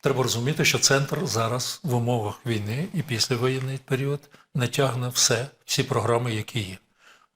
Треба розуміти, що центр зараз в умовах війни і післявоєнний період не тягне все, всі програми, які є.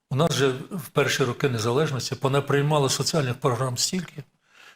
У нас же в перші роки незалежності понаприймали соціальних програм стільки,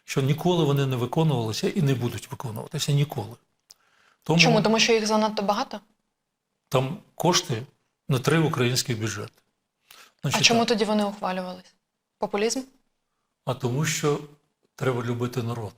що ніколи вони не виконувалися і не будуть виконуватися ніколи. Тому Чому? Тому що їх занадто багато? там кошти на три українські бюджети. А чому так. тоді вони ухвалювались? Популізм? А тому, що треба любити народ.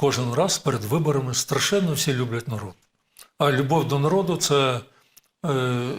Кожен раз перед виборами страшенно всі люблять народ. А любов до народу це е,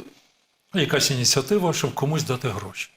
якась ініціатива, щоб комусь дати гроші.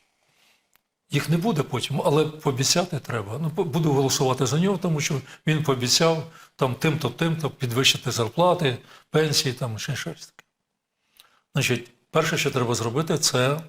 Їх не буде потім, але пообіцяти треба. Ну, буду голосувати за нього, тому що він пообіцяв там тим-то, тим-то підвищити зарплати, пенсії, там ще щось таке. Значить, перше, що треба зробити, це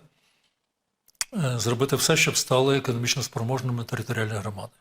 е, зробити все, щоб стали економічно спроможними територіальні громади.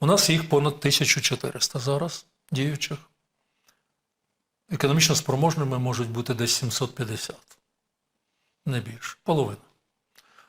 У нас їх понад 1400 зараз діючих. Економічно спроможними можуть бути десь 750, не більше, половина.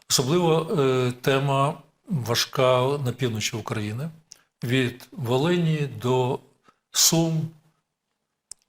Особливо е, тема важка на півночі України від Волині до Сум,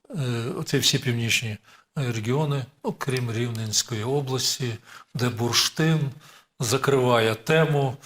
е, оці всі північні регіони, окрім Рівненської області, де бурштин закриває тему,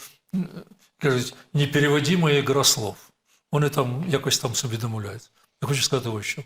кажуть, непереводимая ігра слов. Вони там якось там собі домовляються. Я хочу сказати ось що.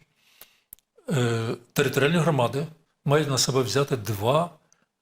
Е, територіальні громади мають на себе взяти два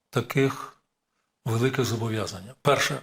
таких великих зобов'язання. Перше,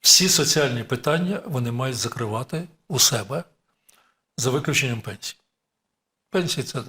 всі соціальні питання вони мають закривати у себе за виключенням пенсій. Пенсії це,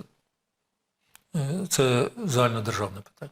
е, це загальнодержавне питання.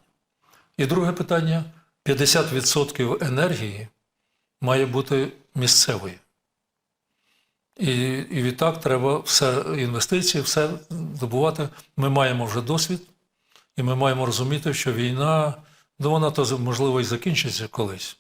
І друге питання: 50% енергії має бути місцевою. І, і відтак треба все інвестиції, все добувати. Ми маємо вже досвід, і ми маємо розуміти, що війна, ну вона то можливо і закінчиться колись,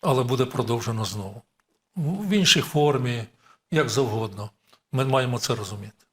але буде продовжено знову. В іншій формі, як завгодно. Ми маємо це розуміти.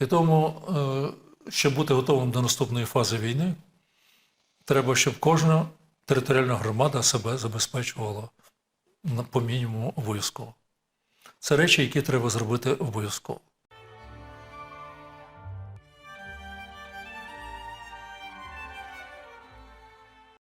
І тому, е, щоб бути готовим до наступної фази війни, треба, щоб кожна територіальна громада себе забезпечувала по мінімуму обов'язково. Це речі, які треба зробити обов'язково.